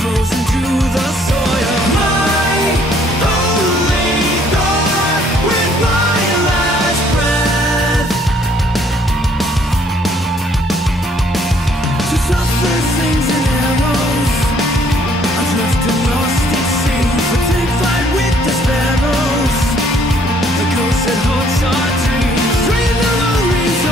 frozen to the soul.